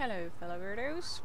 Hello, fellow weirdos.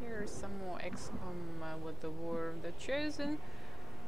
Here's some more XCOM uh, with the War of the Chosen.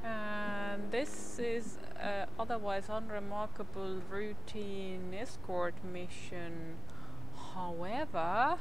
And this is uh, otherwise unremarkable routine escort mission. However,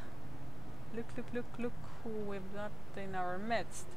look, look, look, look who we've got in our midst.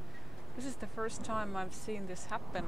This is the first time I've seen this happen.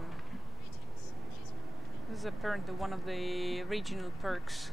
This is apparently one of the regional perks.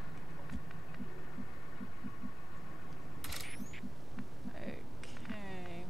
Okay.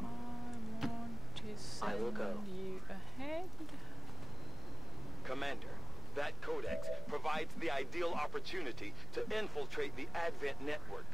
I want to I will go. you ahead. Commander, that codex provides the ideal opportunity to infiltrate the Advent network.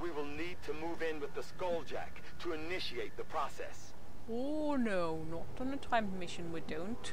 We will need to move in with the Skulljack to initiate the process. Oh no, not on a time mission we don't.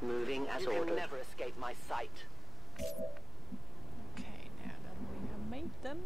Moving as You can ordered. never escape my sight. Okay, now that we have made them,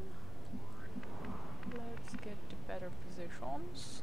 let's get to better positions.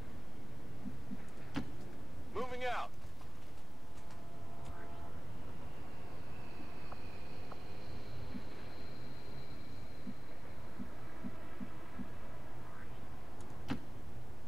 Moving out.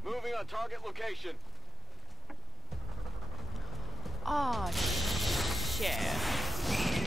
Moving on target location. Ah, shit.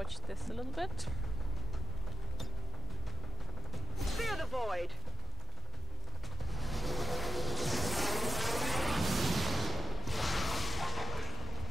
Watch this a little bit. Fear the void.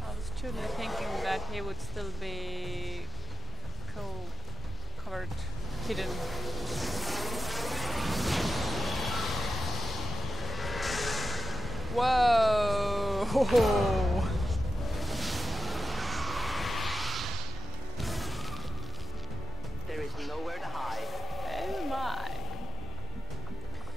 I was truly thinking that he would still be co covered, hidden. Whoa!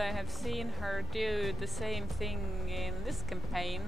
I have seen her do the same thing in this campaign,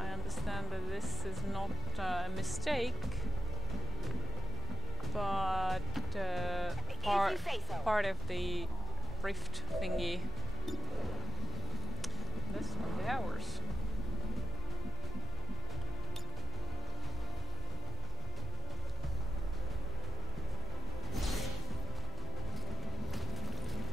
I understand that this is not uh, a mistake, but uh, par- so. part of the rift thingy.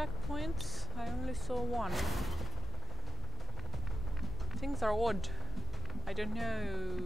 Two evac points? I only saw one. Things are odd. I don't know.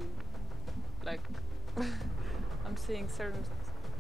Like, I'm seeing certain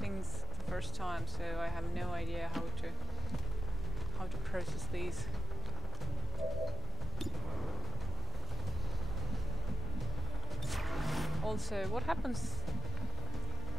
things the first time, so I have no idea how to how to process these. Also, what happens?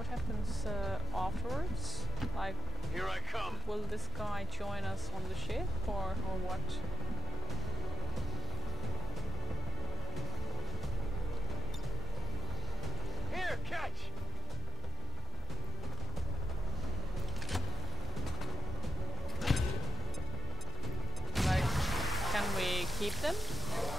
What happens uh, afterwards? Like, Here I come. will this guy join us on the ship, or or what?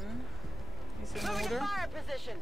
Gun is in Moving fire position.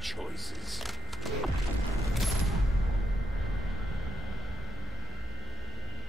choices.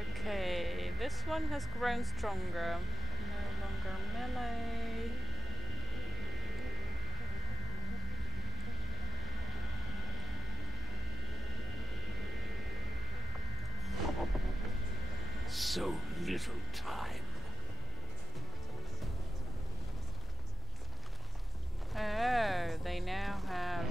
Okay, this one has grown stronger. No longer melee.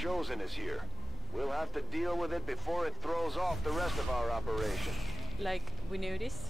Chosen is here. We'll have to deal with it before it throws off the rest of our operation. Like, we knew this?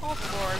Of course.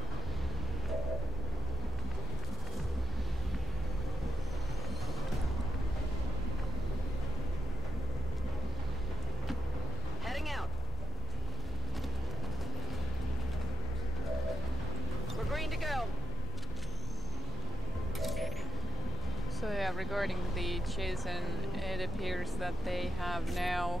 Regarding the Chosen, it appears that they have now...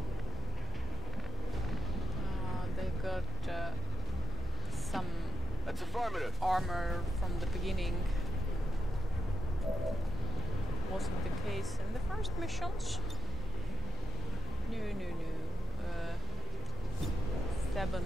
Uh, they've got uh, some That's affirmative. armor from the beginning. Wasn't the case in the first missions. No, no, no. Uh, seven.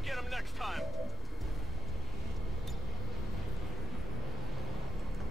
I'll get him next time.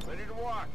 Ready to walk.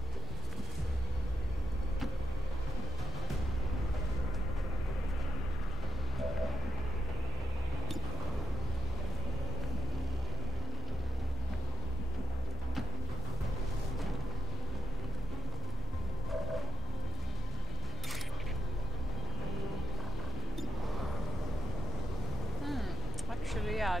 Actually, yeah,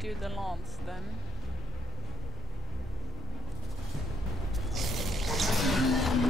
do the lance then.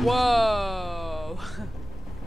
Whoa!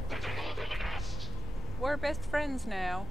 We're best friends now.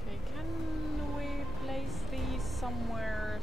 Okay, can we place these somewhere?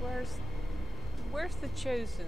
Where's Where's the chosen?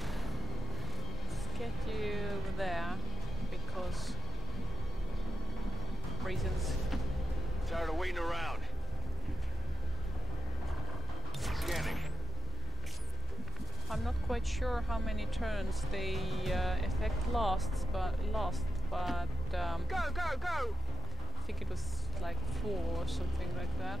Quite sure how many turns the uh, effect lasts, but lost, but um, Go, go, go! I think it was like four or something like that.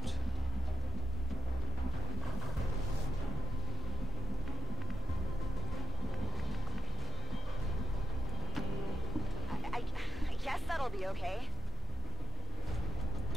I, I, I guess that'll be okay.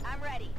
I'm ready.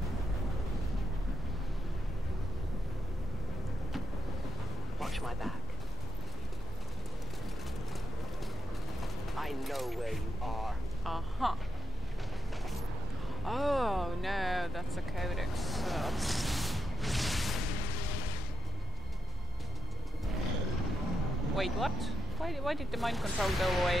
Why, did the mind control go away?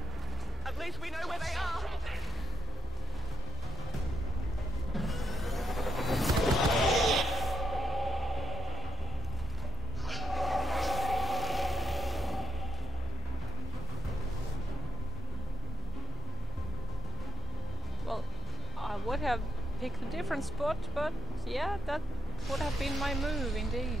Picked a different spot, but yeah, that would have been my move indeed.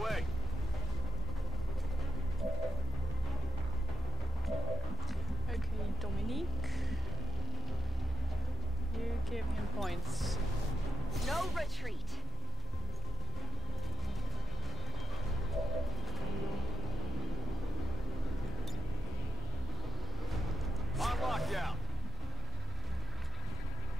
On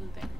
building.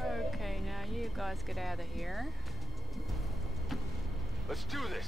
Okay, now you guys get out of here. Let's do this.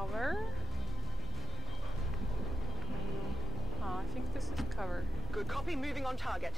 Cover? Ah, I think this is cover. Good copy, moving on target.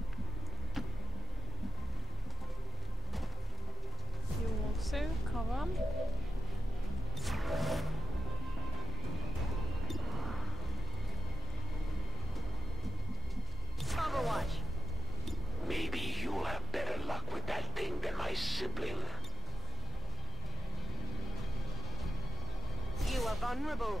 Vulnerable.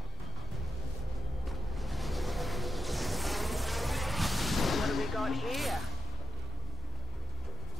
What do we got here?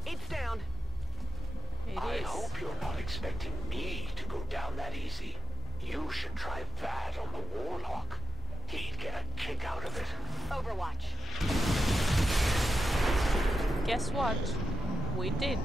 It's down. It I is. hope you're not expecting me to go down that easy. You should try that on the Warlock. He'd get a kick out of it. Overwatch. Guess what? We did.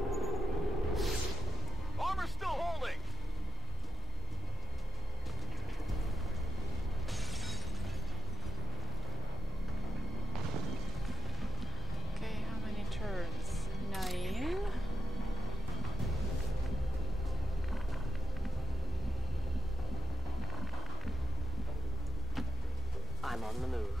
I'm on the move.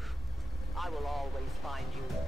I will always find you.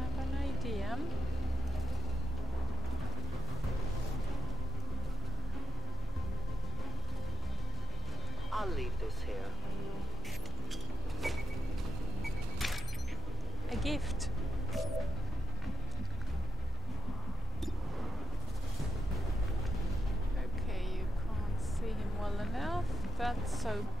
That's okay.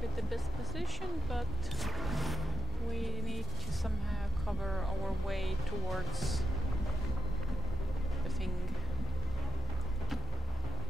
Be the best position, but we need to somehow cover our way towards the thing.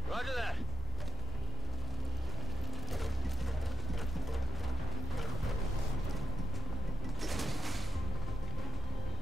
Roger that.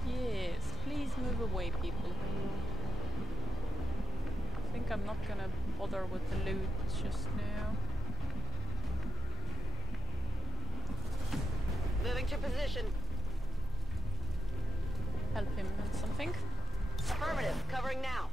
Yes, please move away, people. I think I'm not gonna bother with the loot just now. Covering now.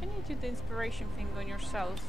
Can you do the inspiration thing on yourself?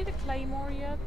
See the claymore yet?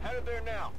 Headed there now.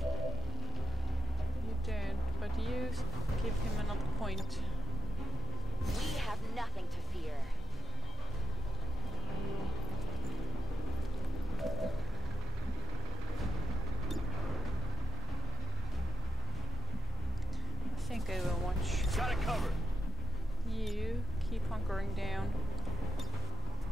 You don't, but you give him another point. We have nothing to fear. I think Overwatch. Got it covered. You keep hunkering down.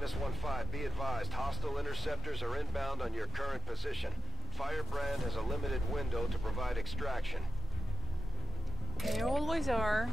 Menace 1-5, be advised, hostile interceptors are inbound on your current position. Firebrand has a limited window to provide extraction. They always are.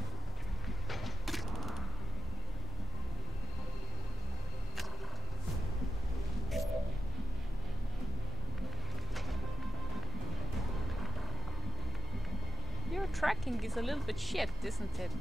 Your tracking is a little bit shit, isn't it?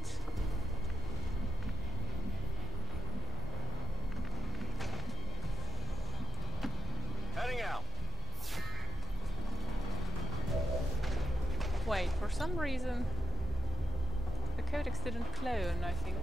Clone, I think.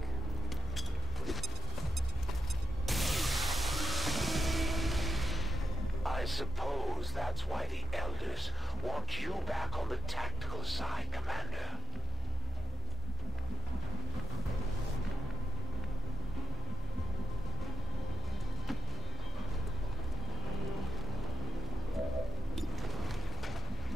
I suppose that's why the Elders want you back on the tactical side, Commander.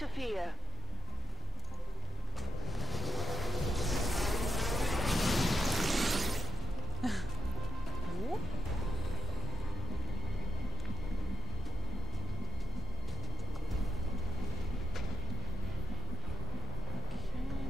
Nothing to fear. Whoop.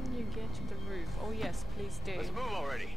Can you get to the roof? Oh yes, please do. Let's move already.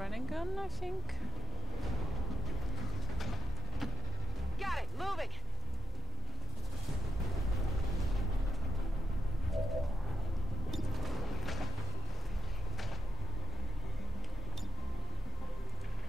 Running gun, I think. Got it, moving.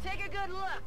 Take a good look.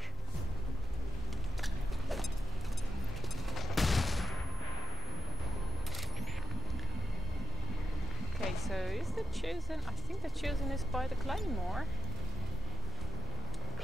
Okay, so is the chosen? I think the chosen is by the claymore.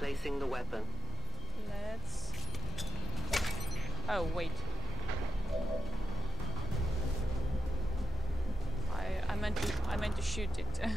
Placing the weapon. Let's. Oh wait. I I meant to I meant to shoot it.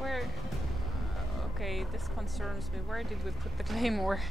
Where? uh, okay, this concerns me. Where did we put the claymore?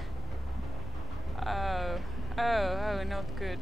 Oh, oh, oh, not good.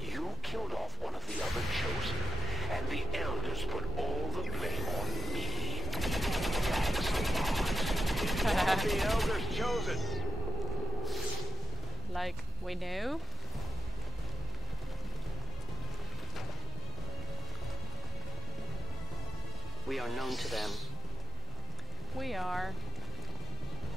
You killed off one of the other chosen, and the elders put all the blame on me. Thanks a lot. the elders chosen. Like we know. We are known to them. We are.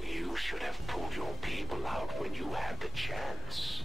You should have pulled your people out when you had the chance.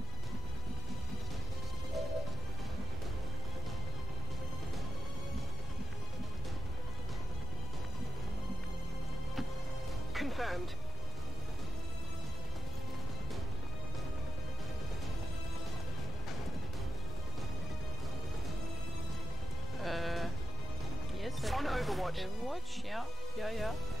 Okay. Overwatch. Overwatch, yeah, yeah, yeah.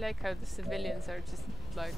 Like how the civilians are just like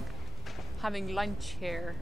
having lunch here.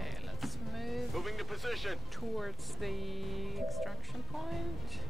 Okay, let's move Moving to position. towards the extraction point.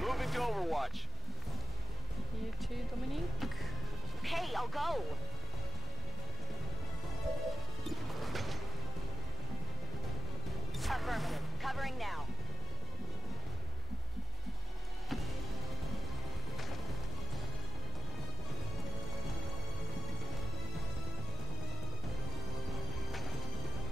Moving to Overwatch. You too, Dominique. Hey, I'll go.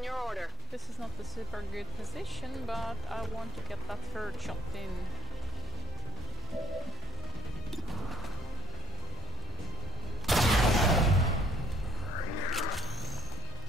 On your order. This is not a super good position, but I want to get that third shot in.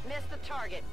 Missed the target.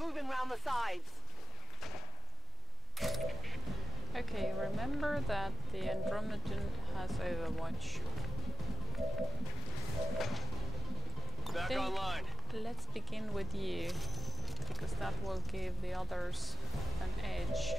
Round the sides. Okay, remember that the Andromedon has Overwatch. Back Think- online. Let's begin with you, because that will give the others an edge.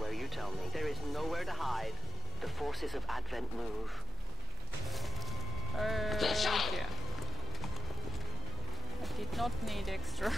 Where you tell me. There is nowhere to hide. The forces of Advent move. Uh, yeah. I did not need extra.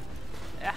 yeah.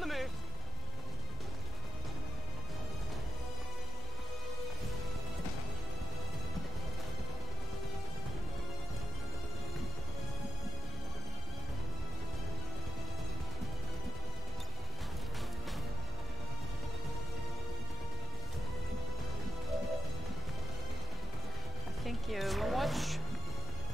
On the move.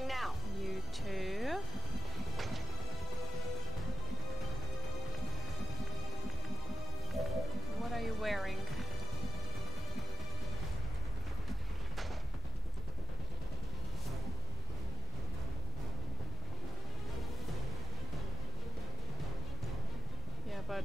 Now. You too. What are you wearing? Yeah, but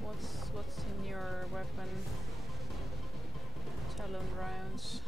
what's what's in your weapon? Talon rounds.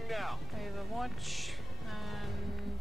Affirmative. Covering now. Overwatch and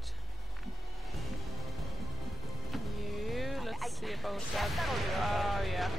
you. Let's see about that. Oh yeah.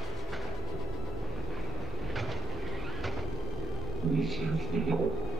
Aha.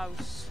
House.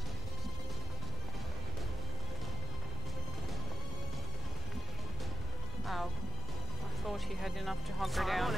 Ow. I thought he had enough to hunker down.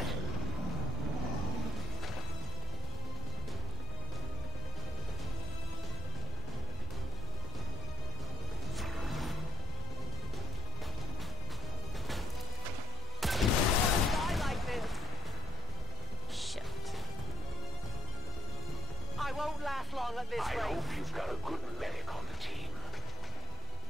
Last long at this I hope you've got a good medic on the team.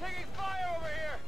Taking fire over here.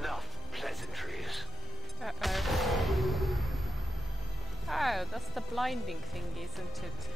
Enough pleasantries. Uh-oh. Oh, that's the blinding thing, isn't it?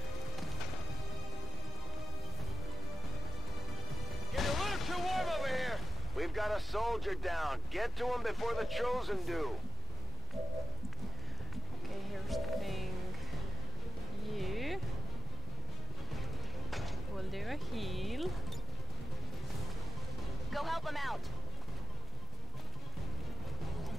Soldier down. Get to him before the Chosen do.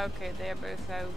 Okay, they're both out.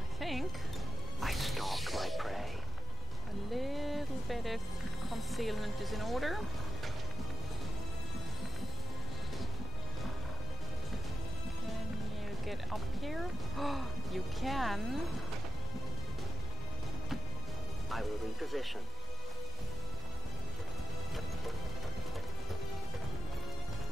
I think I stalk my prey. a little bit of concealment is in order. Can you get up here? you can.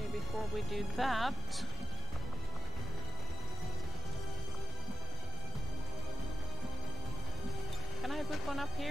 Okay, before we do that.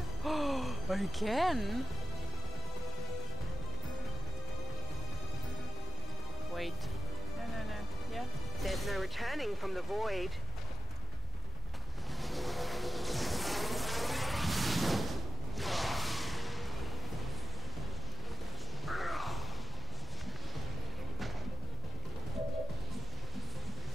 Here? Oh, I can! Wait. No, no, no. Yeah? There's no returning from the void.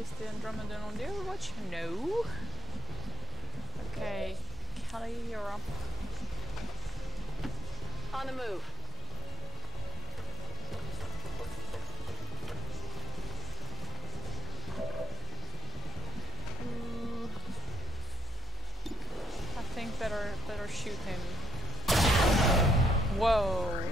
Is the Andromedon on the Overwatch? No. Up. On the move.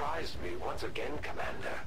Surprised me once again, Commander.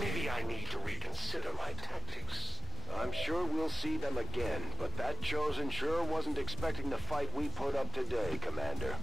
Maybe I need to reconsider my tactics. I'm sure we'll see them again, but that Chosen sure wasn't expecting the fight we put up today, Commander.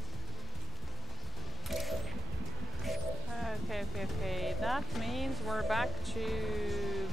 Okay, okay, okay. That means we're back to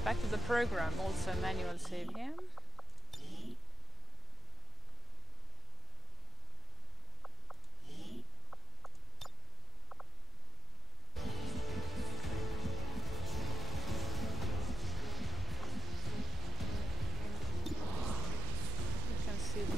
back to the program. Also manual save game.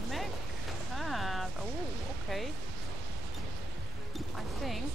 Mech. Ah, oh, okay. I think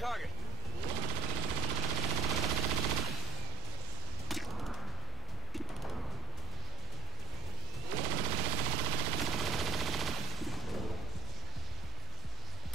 target.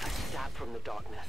I stab from the darkness.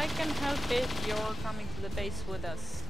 I can help it, you're coming to the base with us.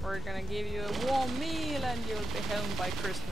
We're gonna give you a warm meal and you'll be home by Christmas.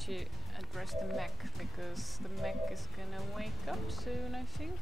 To address the mech because the mech is gonna wake up soon, I think.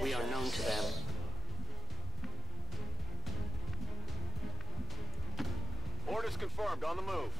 We are known to them. Orders confirmed, on the move.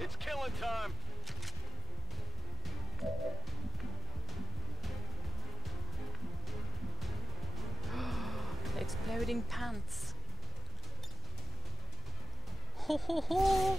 It's killing time! Exploding pants. Ho ho ho!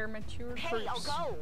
We are mature Hey, I'll go!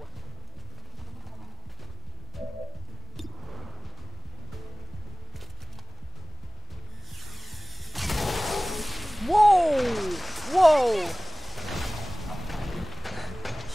Whoa! Whoa!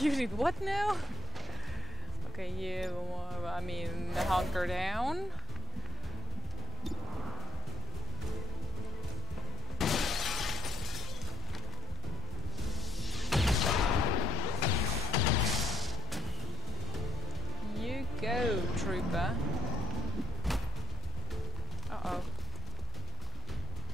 You did what now? Okay, you, I mean, hunker down.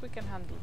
We can handle.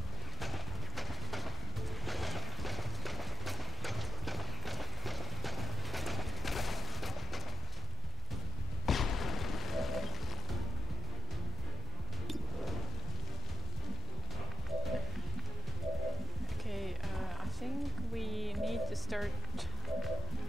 Okay, uh, I think we need to start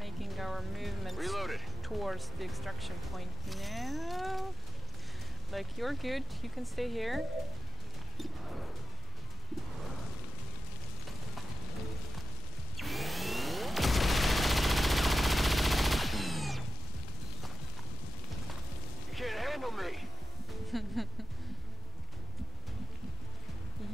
making our movements Reloaded. towards the extraction point now. Like, you're good, you can stay here.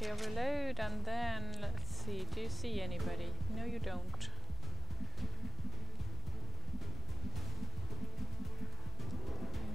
Okay, reload and then let's see. Do you see anybody? No, you don't.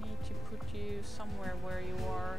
I need to put you somewhere where you are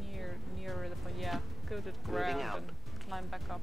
near nearer the point. Yeah, go to the ground and climb back up.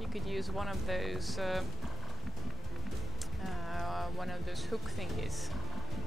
You could use one of those. Uh, uh, one of those hook thingies,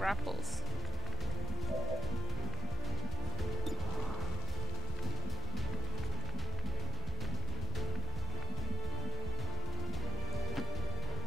grapples.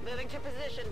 Moving to position.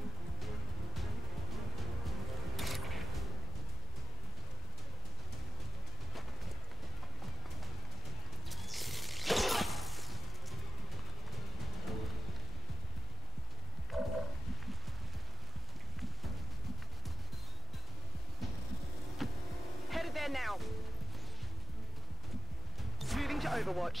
Overwatch.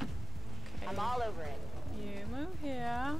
Okay. I'm all over it. You move here.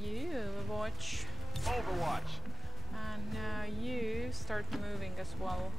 You Overwatch. Overwatch. And now you start moving as well.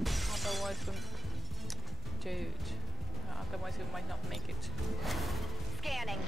Otherwise, we... dude. uh, Otherwise, we might not make it. Scanning.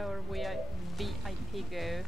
Our VI VIP go?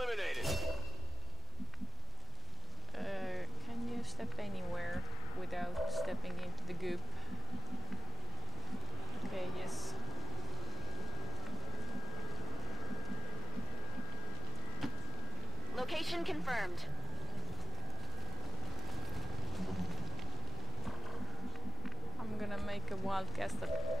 Wild guess that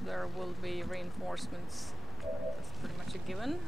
there will be reinforcements. That's pretty much a given.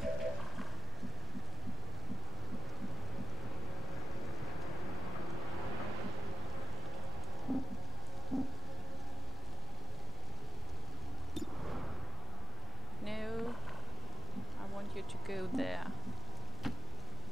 No, I want you to go there.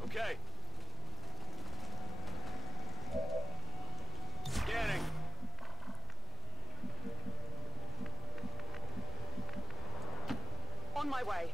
Okay. Scanning. My way.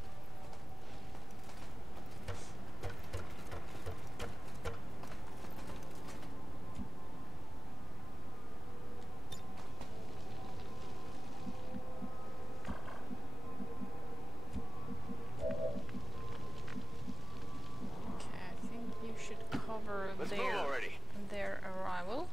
Okay, I think you should cover Let's move their already. their arrival.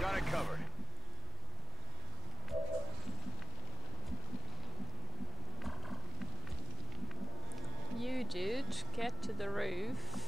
Got it covered. You dude, get to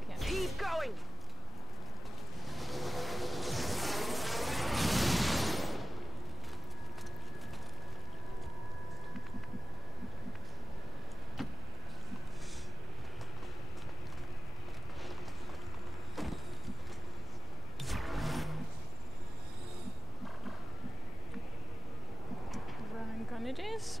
is.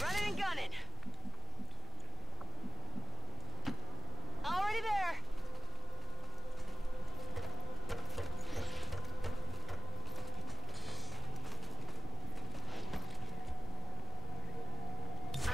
Running and gunning. Already there.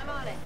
I'm on it.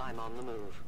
I'm on the move.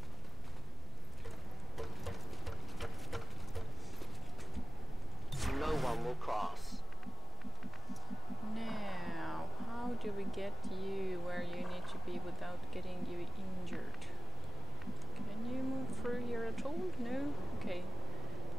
No one will cross. Now, how do we get you where you need to be without getting you injured? Can you move through here at all? No? Okay.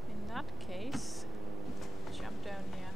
In that case, jump down here.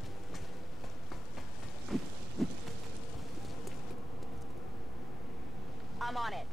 I'm on it.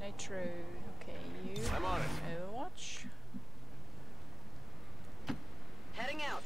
Nitro. Okay, you. I'm on it. Overwatch. Heading out.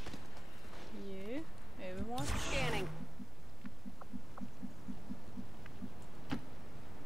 You. Overwatch. Scanning.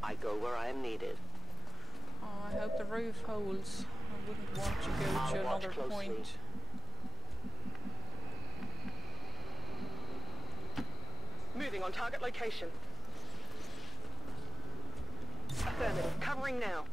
I go where I am needed. Oh, I hope the roof holds. I wouldn't want to go I'll to another closely. point. Moving on target location. Affirmative. Covering now.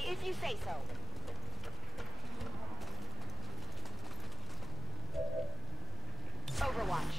If you say so. Overwatch.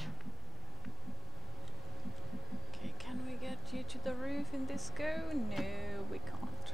Okay, can we get you to the roof in this go? No, we can't.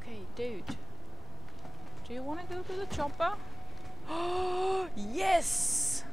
Okay, dude. Do you want to go to the chopper? Oh, yes!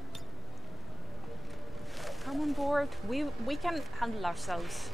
Come on board. We we can handle ourselves.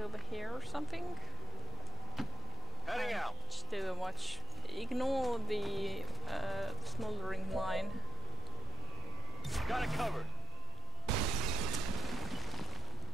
Over here or something. Heading out. Just do a watch. Ignore the uh, smoldering line. Got it covered.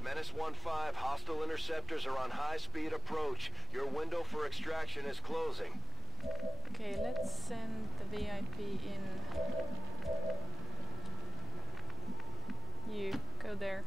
Menace 1-5, hostile interceptors are on high-speed approach. Your window for extraction is closing. Okay, let's send the VIP in. You go there.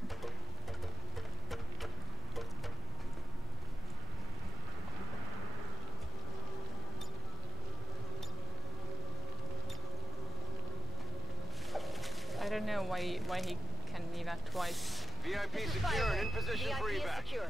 Don't know why why he can evac twice. VIP secure in position for VIP is evac. secure.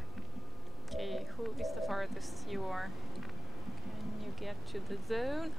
Okay, who is the farthest you are? Can you get to the zone?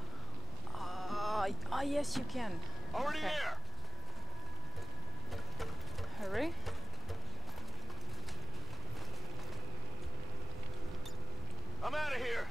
Ah, ah, yes, you can. Already Okay. there. Hurry. I'm out of here.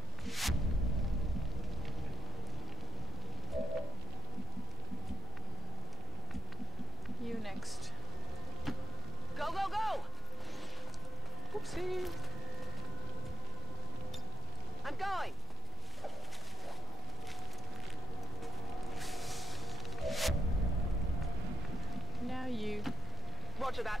Roger that.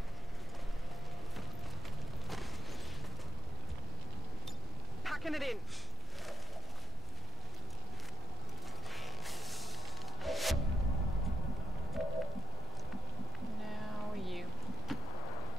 Packing it in. Now you.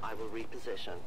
I will reposition.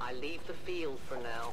I leave the field for now.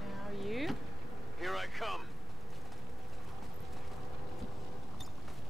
Now you. Here I come.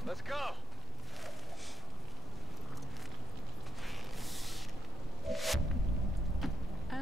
Let's go.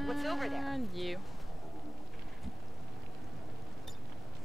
What's over there? And you.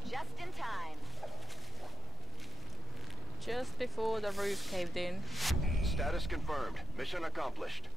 Just in time. Just before the roof caved in. Status confirmed. Mission accomplished.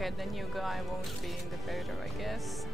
Okay, the new guy won't be in the photo, I guess.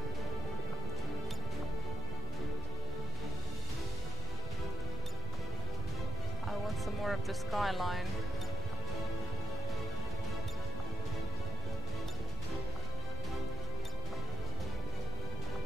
I want some more of the skyline.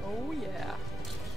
Oh yeah.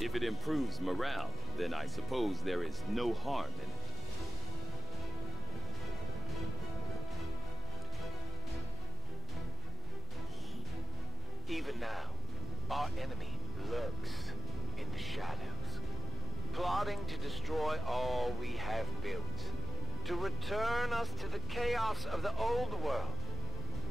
If it improves morale, then I suppose there is no harm in it.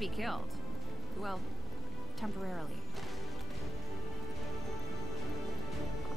Be killed. Well, temporarily.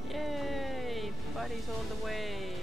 Yay! Buddies all the way.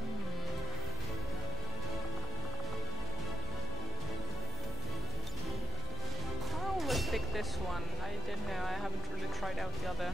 Hmm. I always pick this one. I didn't know. I haven't really tried out the other.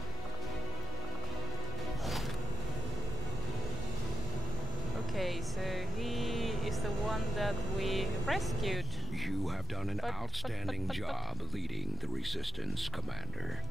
Okay, so he is the one that we rescued. You have done an But- outstanding but- but- job leading the resistance, Commander.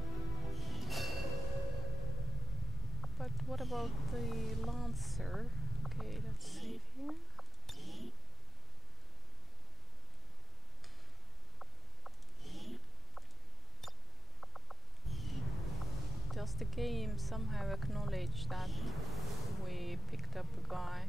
But what about the Lancer? Okay, let's save here. Does the game somehow acknowledge that we picked up a guy?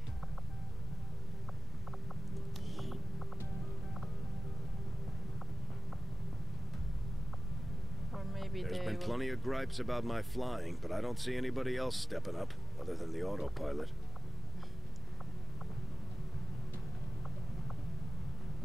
Maybe There's been will- plenty of gripes about my flying, but I don't see anybody else stepping up, other than the autopilot.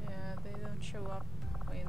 Yeah, they don't show up in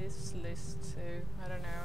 this list, so I don't know.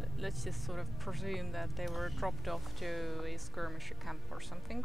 L- let's just sort of presume that they were dropped off to a skirmisher camp or something.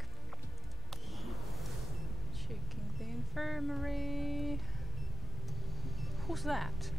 Checking the infirmary. Who's that?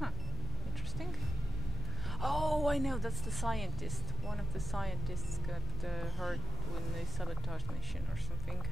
Huh, interesting. Oh, I know, that's the scientist. One of the scientists got uh, hurt in a sabotage mission or something.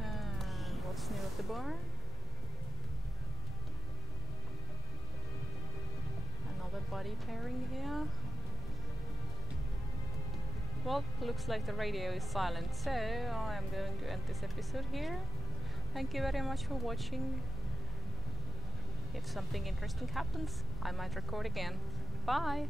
And what's new at the bar? Another body pairing here. Well, looks like the radio is silent, so I am going to end this episode here. Thank you very much for watching. If something interesting happens, I might record again. Bye!